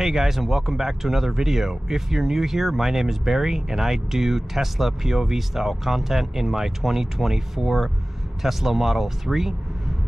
Hey guys and welcome back to another video. If you're new here, my name is Barry and I do Tesla POV style content in my 2024 Tesla Model 3.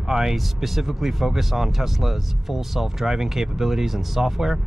I specifically focus on Tesla's full self-driving capabilities and software.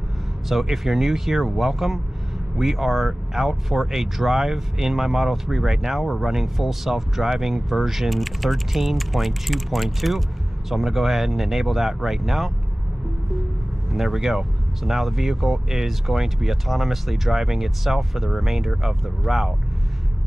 So if you're new here, welcome. We are out for a drive in my Model 3 right now. We're running full self-driving version 13.2.2. So I'm gonna go ahead and enable that right now. And there we go. So now the vehicle is going to be autonomously driving itself for the remainder of the route.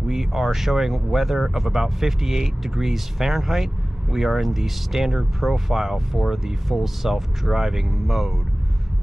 We are showing weather of about 58 degrees Fahrenheit. We are in the standard profile for the full self-driving mode.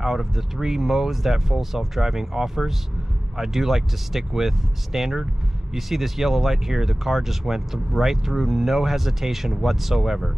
Out of the three modes that full self-driving offers, I do like to stick with standard. You see this yellow light here, the car just went th right through no hesitation whatsoever.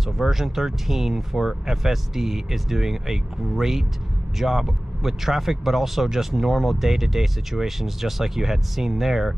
So version 13 for FSD is doing a great job with traffic, but also just normal day-to-day -day situations, just like you had seen there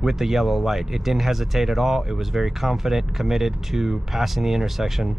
with the yellow light. It didn't hesitate at all. It was very confident, committed to passing the intersection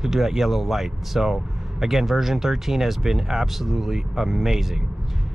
through that yellow light. So again, version 13 has been absolutely amazing.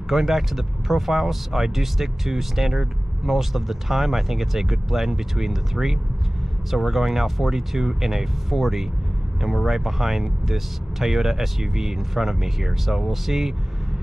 Going back to the profiles, I do stick to standard most of the time. I think it's a good blend between the three. So we're going now 42 in a 40 and we're right behind this Toyota SUV in front of me here. So we'll see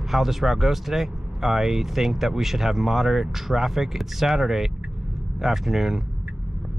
how this route goes today. I think that we should have moderate traffic. It's Saturday afternoon,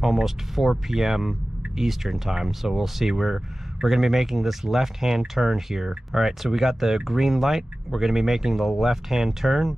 almost 4 p.m. Eastern time. So we'll see. We're we're going to be making this left-hand turn here. All right, so we got the green light. We're going to be making the left-hand turn.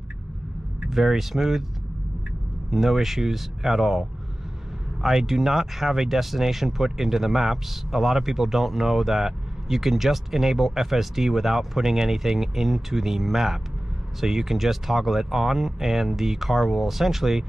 Very smooth. No issues at all. I do not have a destination put into the maps. A lot of people don't know that you can just enable FSD without putting anything into the map. So you can just toggle it on and the car will essentially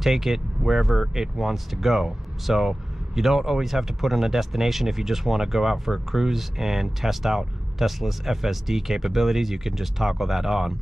take it wherever it wants to go. So you don't always have to put in a destination if you just want to go out for a cruise and test out Tesla's FSD capabilities. You can just toggle that on.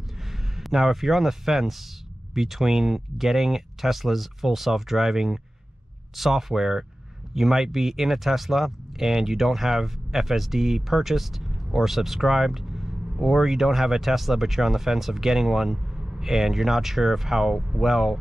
Now, if you're on the fence between getting Tesla's full self-driving software, you might be in a Tesla and you don't have FSD purchased or subscribed, or you don't have a Tesla but you're on the fence of getting one and you're not sure of how well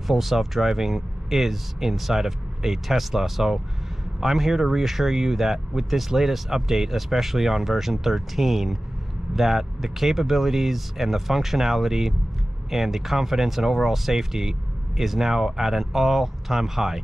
full self-driving is inside of a Tesla. So I'm here to reassure you that with this latest update, especially on version 13, that the capabilities and the functionality and the confidence and overall safety is now at an all-time high.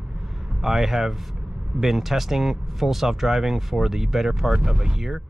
I have been testing full self-driving for the better part of a year.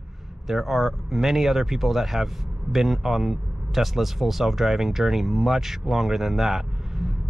There are many other people that have been on Tesla's full self-driving journey much longer than that.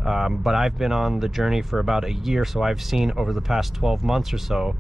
Um, but I've been on the journey for about a year, so I've seen over the past 12 months or so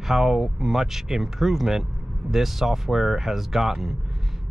how much improvement this software has gotten.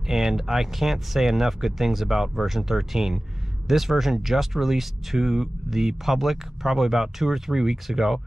And I can't say enough good things about version 13. This version just released to the public probably about two or three weeks ago,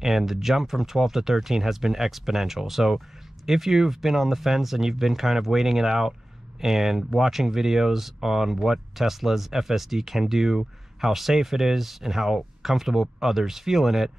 and the jump from 12 to 13 has been exponential. So if you've been on the fence and you've been kind of waiting it out and watching videos on what Tesla's FSD can do, how safe it is, and how comfortable others feel in it,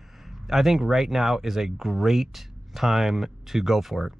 I think right now is a great time to go for it.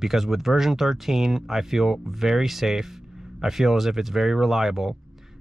Because with version 13, I feel very safe. I feel as if it's very reliable.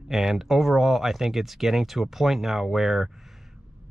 And overall, I think it's getting to a point now where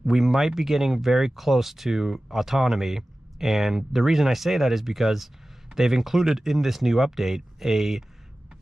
we might be getting very close to autonomy. And the reason I say that is because they've included in this new update a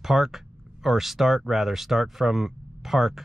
park or start rather start from park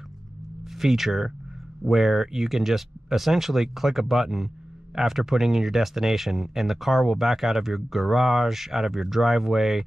feature where you can just essentially click a button after putting in your destination and the car will back out of your garage, out of your driveway,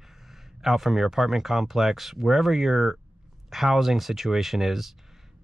out from your apartment complex, wherever you're housing situation is,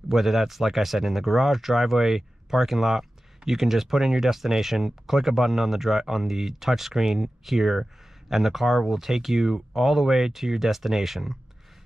whether that's, like I said, in the garage, driveway, parking lot, you can just put in your destination, click a button on the on the touch screen here, and the car will take you all the way to your destination.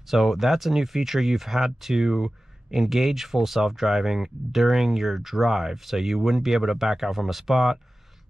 So that's a new feature you've had to engage full self-driving during your drive. So you wouldn't be able to back out from a spot.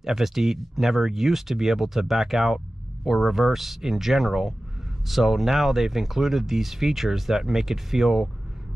FSD never used to be able to back out or reverse in general so now they've included these features that make it feel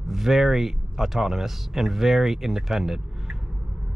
very autonomous and very independent.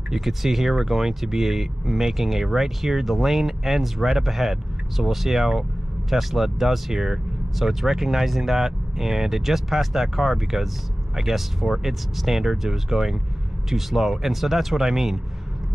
You can see here we're going to be making a right here. The lane ends right up ahead. So we'll see how Tesla does here. So it's recognizing that and it just passed that car because I guess for its standards it was going too slow. And so that's what I mean.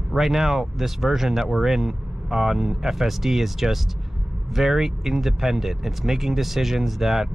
Right now, this version that we're in on FSD is just very independent. It's making decisions that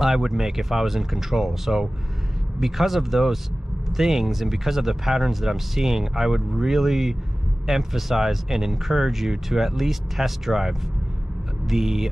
I would make if I was in control. So because of those things and because of the patterns that I'm seeing, I would really emphasize and encourage you to at least test drive the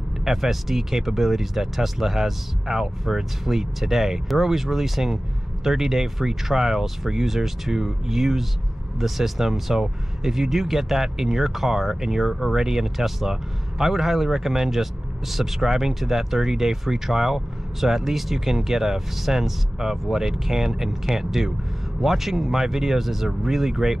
FSD capabilities that Tesla has out for its fleet today. They're always releasing 30-day free trials for users to use the system. So if you do get that in your car and you're already in a Tesla, I would highly recommend just subscribing to that 30-day free trial so at least you can get a sense of what it can and can't do. Watching my videos is a really great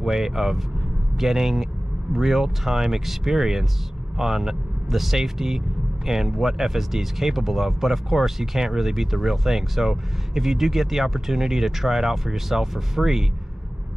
way of getting real-time experience on the safety and what FSD is capable of. But of course, you can't really beat the real thing. So if you do get the opportunity to try it out for yourself for free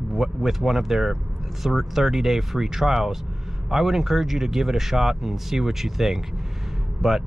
with one of their 30 day free trials, I would encourage you to give it a shot and see what you think. But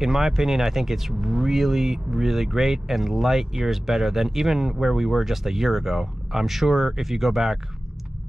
in my opinion, I think it's really, really great and light years better than even where we were just a year ago. I'm sure if you go back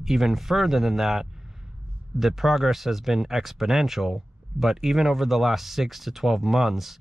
even further than that, the progress has been exponential but even over the last six to 12 months,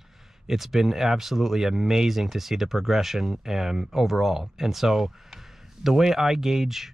it's been absolutely amazing to see the progression um, overall. And so the way I gauge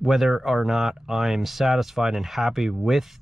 whether or not I'm satisfied and happy with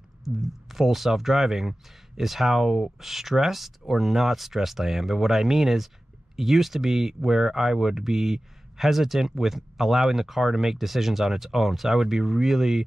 full self-driving is how stressed or not stressed I am. But what I mean is used to be where I would be hesitant with allowing the car to make decisions on its own. So I would be really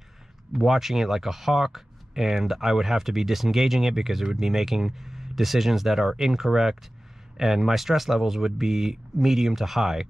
watching it like a hawk and I would have to be disengaging it because it would be making decisions that are incorrect and my stress levels would be medium to high.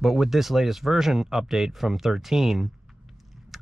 But with this latest version update from 13,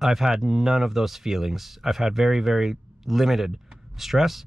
I've had none of those feelings. I've had very, very limited stress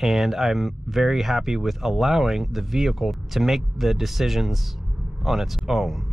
and I'm very happy with allowing the vehicle to make the decisions on its own.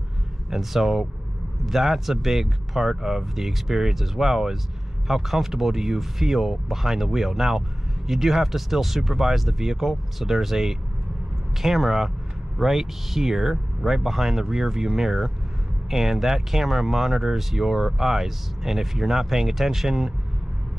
And so that's a big part of the experience as well is how comfortable do you feel behind the wheel? Now, you do have to still supervise the vehicle. So there's a camera right here, right behind the rear view mirror. And that camera monitors your eyes. And if you're not paying attention,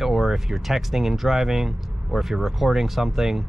or if you're texting and driving, or if you're recording something,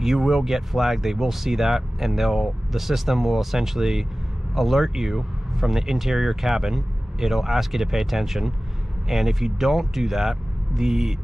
you will get flagged. They will see that and they'll the system will essentially alert you from the interior cabin. It'll ask you to pay attention and if you don't do that, the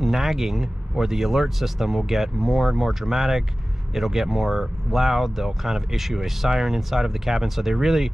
nagging or the alert system will get more and more dramatic. It'll get more loud. They'll kind of issue a siren inside of the cabin. So they really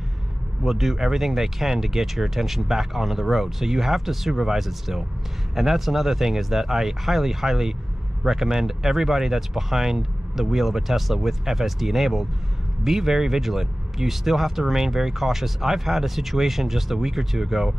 will do everything they can to get your attention back onto the road. So you have to supervise it still. And that's another thing is that I highly, highly recommend everybody that's behind the wheel of a Tesla with FSD enabled, be very vigilant. You still have to remain very cautious. I've had a situation just a week or two ago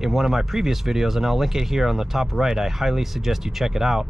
in one of my previous videos, and I'll link it here on the top right. I highly suggest you check it out.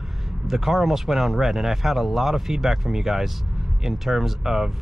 The car almost went on red, and I've had a lot of feedback from you guys in terms of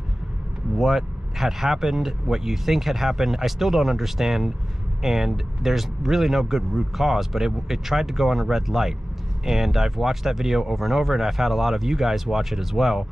what had happened, what you think had happened. I still don't understand, and there's really no good root cause, but it, it tried to go on a red light. And I've watched that video over and over, and I've had a lot of you guys watch it as well.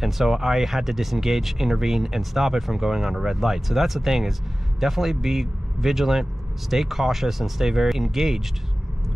And so I had to disengage, intervene, and stop it from going on a red light. So that's the thing is definitely be vigilant, stay cautious and stay very engaged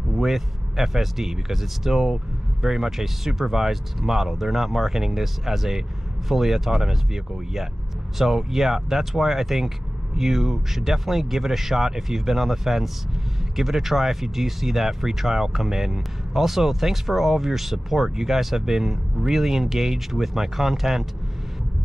with FSD because it's still very much a supervised model. They're not marketing this as a fully autonomous vehicle yet. So yeah, that's why I think you should definitely give it a shot if you've been on the fence. Give it a try if you do see that free trial come in. Also, thanks for all of your support. You guys have been really engaged with my content.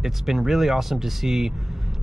It's been really awesome to see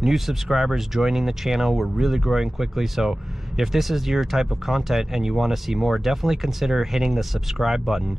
new subscribers joining the channel. We're really growing quickly, so if this is your type of content and you want to see more, definitely consider hitting the subscribe button.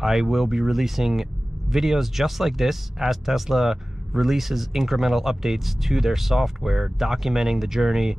I will be releasing videos just like this as Tesla releases incremental updates to their software, documenting the journey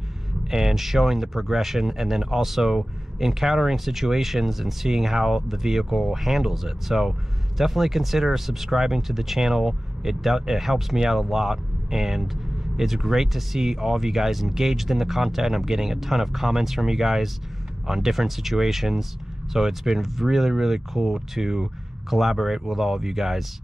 and showing the progression, and then also encountering situations and seeing how the vehicle handles it. So definitely consider subscribing to the channel. It, it helps me out a lot and it's great to see all of you guys engaged in the content. I'm getting a ton of comments from you guys on different situations. So it's been really, really cool to collaborate with all of you guys.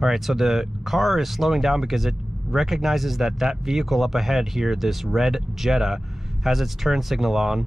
All right, so the car is slowing down because it recognizes that that vehicle up ahead here, this red Jetta, has its turn signal on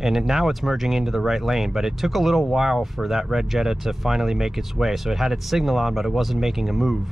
and now it's merging into the right lane. But it took a little while for that red Jetta to finally make its way. So it had its signal on but it wasn't making a move.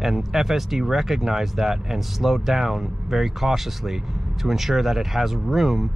And FSD recognized that and slowed down very cautiously to ensure that it has room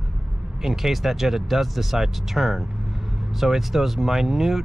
in case that Jetta does decide to turn so it's those minute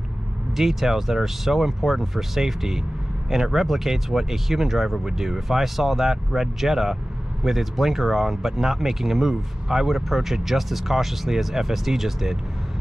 details that are so important for safety and it replicates what a human driver would do if I saw that red Jetta with its blinker on but not making a move, I would approach it just as cautiously as FSD just did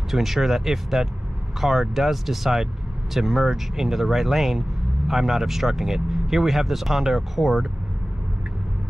to ensure that if that car does decide to merge into the right lane, I'm not obstructing it. Here we have this Honda Accord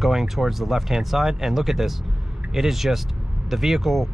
going towards the left-hand side and look at this. It is just, the vehicle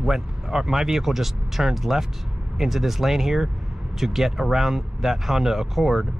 went, uh, my vehicle just turned left into this lane here to get around that Honda Accord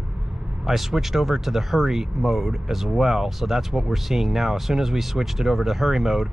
I switched over to the hurry mode as well. So that's what we're seeing now. As soon as we switched it over to hurry mode,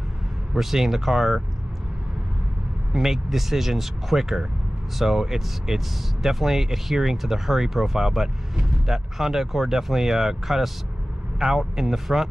we're seeing the car make decisions quicker. So it's it's definitely adhering to the hurry profile, but that Honda Accord definitely uh, cut us out in the front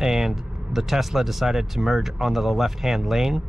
and the Tesla decided to merge onto the left-hand lane.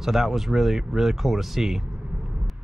So that was really, really cool to see.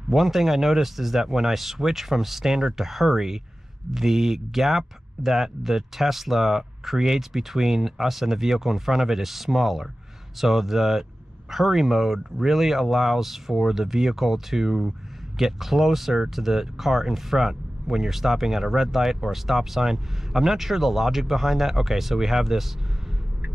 One thing I noticed is that when I switch from standard to hurry, the gap that the Tesla creates between us and the vehicle in front of it is smaller. So the hurry mode really allows for the vehicle to get closer to the car in front when you're stopping at a red light or a stop sign. I'm not sure the logic behind that. Okay, so we have this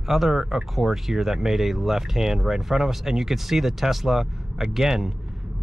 other Accord here that made a left hand right in front of us and you could see the Tesla again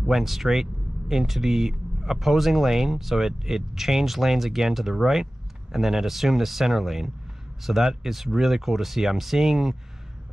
went straight into the opposing lane. So it, it changed lanes again to the right and then it assumed the center lane. So that is really cool to see. I'm seeing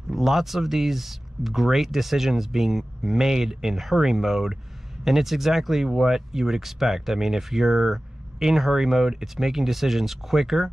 lots of these great decisions being made in hurry mode and it's exactly what you would expect. I mean, if you're in hurry mode, it's making decisions quicker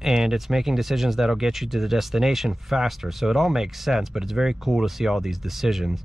and it's making decisions that'll get you to the destination faster. So it all makes sense, but it's very cool to see all these decisions.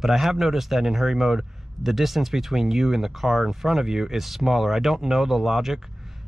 But I have noticed that in hurry mode, the distance between you and the car in front of you is smaller. I don't know the logic.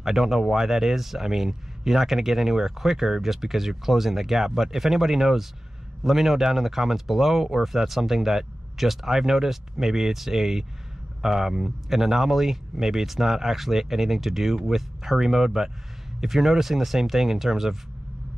I don't know why that is. I mean, you're not going to get anywhere quicker just because you're closing the gap. But if anybody knows, let me know down in the comments below, or if that's something that just I've noticed. Maybe it's a um, an anomaly. Maybe it's not actually anything to do with hurry mode. But if you're noticing the same thing in terms of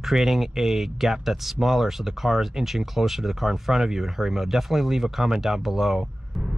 creating a gap that's smaller so the car is inching closer to the car in front of you in hurry mode, definitely leave a comment down below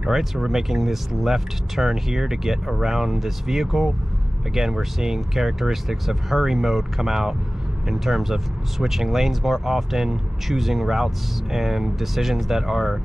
all right, so we're making this left turn here to get around this vehicle. Again, we're seeing characteristics of hurry mode come out in terms of switching lanes more often, choosing routes and decisions that are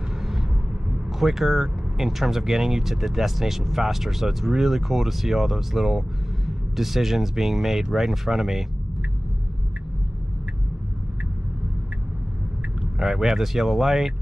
quicker in terms of getting you to the destination faster. So it's really cool to see all those little decisions being made right in front of me. All right, we have this yellow light.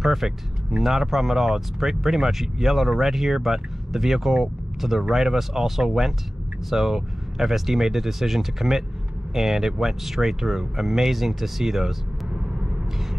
Perfect. Not a problem at all. It's pre pretty much yellow to red here, but the vehicle to the right of us also went. So FSD made the decision to commit and it went straight through. Amazing to see those.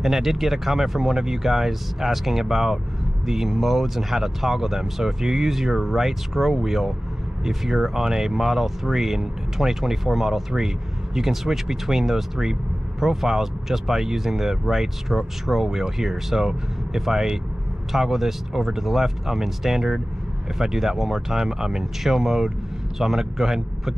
And I did get a comment from one of you guys asking about the modes and how to toggle them. So if you use your right scroll wheel, if you're on a Model 3 in 2024 Model 3, you can switch between those three profiles just by using the right stro scroll wheel here. So if I toggle this over to the left, I'm in standard. If I do that one more time, I'm in chill mode. So I'm gonna go ahead and put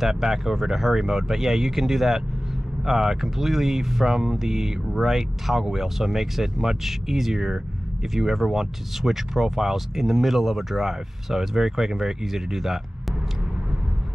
that back over to hurry mode. But yeah, you can do that uh, completely from the right toggle wheel. So it makes it much easier if you ever want to switch profiles in the middle of a drive. So it's very quick and very easy to do that.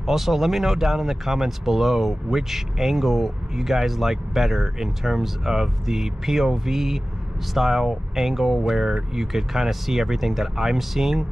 Also, let me know down in the comments below which angle you guys like better in terms of the POV style angle where you could kind of see everything that I'm seeing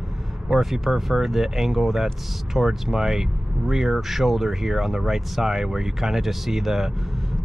or if you prefer the angle that's towards my rear shoulder here on the right side where you kind of just see the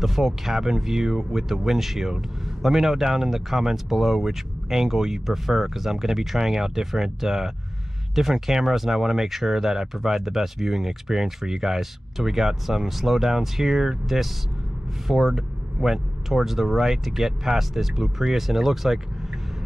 the full cabin view with the windshield. Let me know down in the comments below which angle you prefer because I'm going to be trying out different uh, different cameras and I want to make sure that I provide the best viewing experience for you guys. So we got some slowdowns here. This Ford went towards the right to get past this blue Prius and it looks like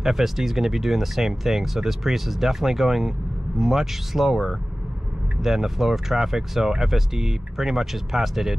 FSD is going to be doing the same thing. So this Prius is definitely going much slower than the flow of traffic. So FSD pretty much has passed it. It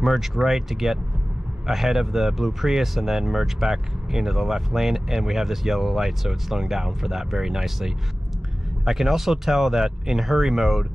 merged right to get ahead of the blue Prius and then merged back into the left lane and we have this yellow light so it's slowing down for that very nicely. I can also tell that in hurry mode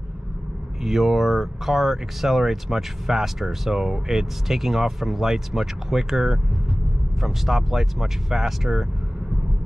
your car accelerates much faster. So it's taking off from lights much quicker from stoplights much faster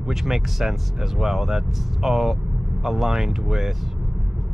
which makes sense as well. That's all aligned with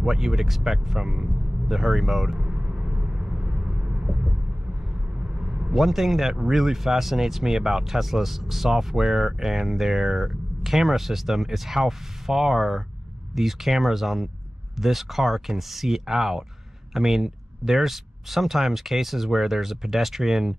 what you would expect from the hurry mode. One thing that really fascinates me about Tesla's software and their camera system is how far these cameras on this car can see out. I mean, there's sometimes cases where there's a pedestrian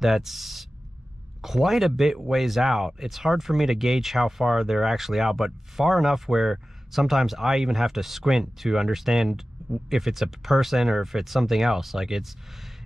that's quite a bit ways out. It's hard for me to gauge how far they're actually out, but far enough where sometimes I even have to squint to understand if it's a person or if it's something else. Like it's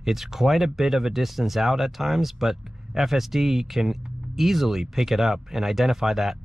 it's quite a bit of a distance out at times, but FSD can easily pick it up and identify that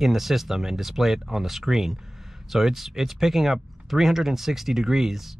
in the system and display it on the screen. So it's it's picking up 360 degrees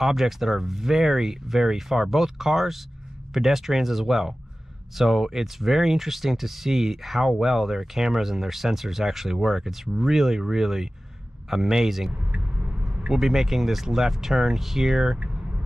objects that are very, very far, both cars, pedestrians as well. So it's very interesting to see how well their cameras and their sensors actually work. It's really, really amazing. We'll be making this left turn here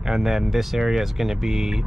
and then this area is going to be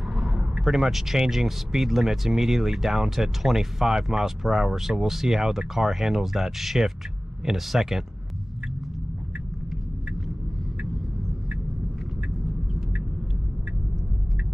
pretty much changing speed limits immediately down to 25 miles per hour so we'll see how the car handles that shift in a second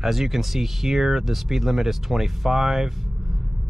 as you can see here the speed limit is 25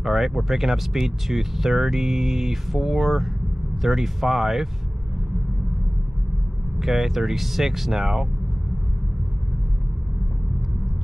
all right we're picking up speed to 34 35 okay 36 now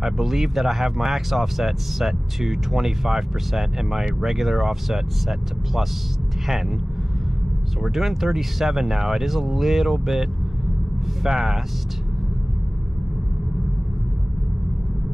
I believe that I have my max offset set to 25% and my regular offset set to plus 10. So we're doing 37 now. It is a little bit fast.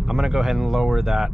I'm gonna go ahead and lower that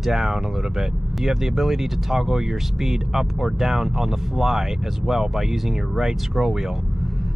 down a little bit. You have the ability to toggle your speed up or down on the fly as well by using your right scroll wheel.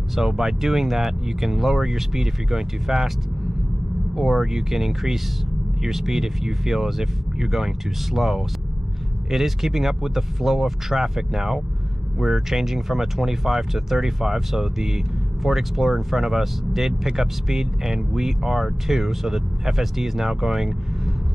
So by doing that, you can lower your speed if you're going too fast or you can increase your speed if you feel as if you're going too slow. It is keeping up with the flow of traffic now. We're changing from a 25 to 35, so the Ford Explorer in front of us did pick up speed, and we are too. So the FSD is now going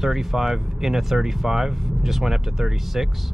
35 in a 35, just went up to 36.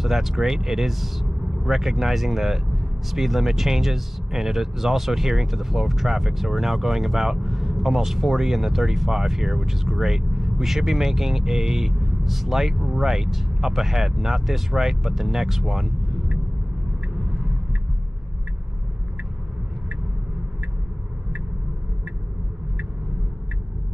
So that's great. It is recognizing the speed limit changes, and it is also adhering to the flow of traffic. So we're now going about almost 40 in the 35 here, which is great. We should be making a slight right up ahead, not this right, but the next one.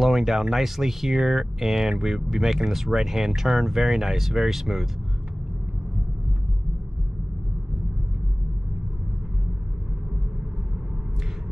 Slowing down nicely here, and we'll be making this right-hand turn. Very nice, very smooth.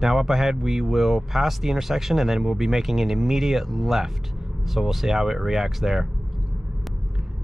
Now up ahead we will pass the intersection and then we'll be making an immediate left. So we'll see how it reacts there.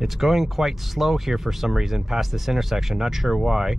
It's going quite slow here for some reason past this intersection, not sure why.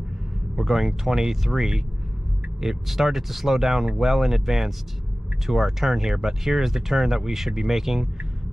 We're going 23. It started to slow down well in advance to our turn here, but here is the turn that we should be making.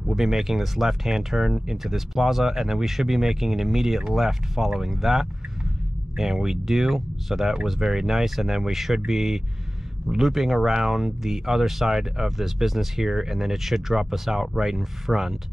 We'll be making this left-hand turn into this plaza, and then we should be making an immediate left following that. And we do, so that was very nice. And then we should be looping around the other side of this business here and then it should drop us out right in front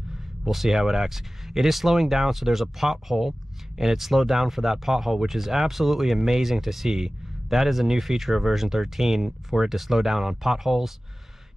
we'll see how it acts it is slowing down so there's a pothole and it slowed down for that pothole which is absolutely amazing to see that is a new feature of version 13 for it to slow down on potholes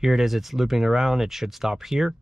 here it is it's looping around it should stop here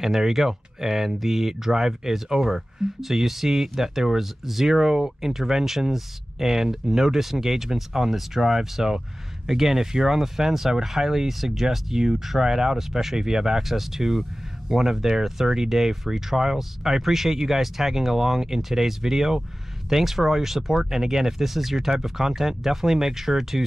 and there you go and the drive is over. So you see that there was zero interventions and no disengagements on this drive so again if you're on the fence i would highly suggest you try it out especially if you have access to one of their 30 day free trials. I appreciate you guys tagging along in today's video. Thanks for all your support and again if this is your type of content definitely make sure to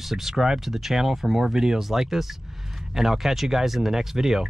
subscribe to the channel for more videos like this and i'll catch you guys in the next video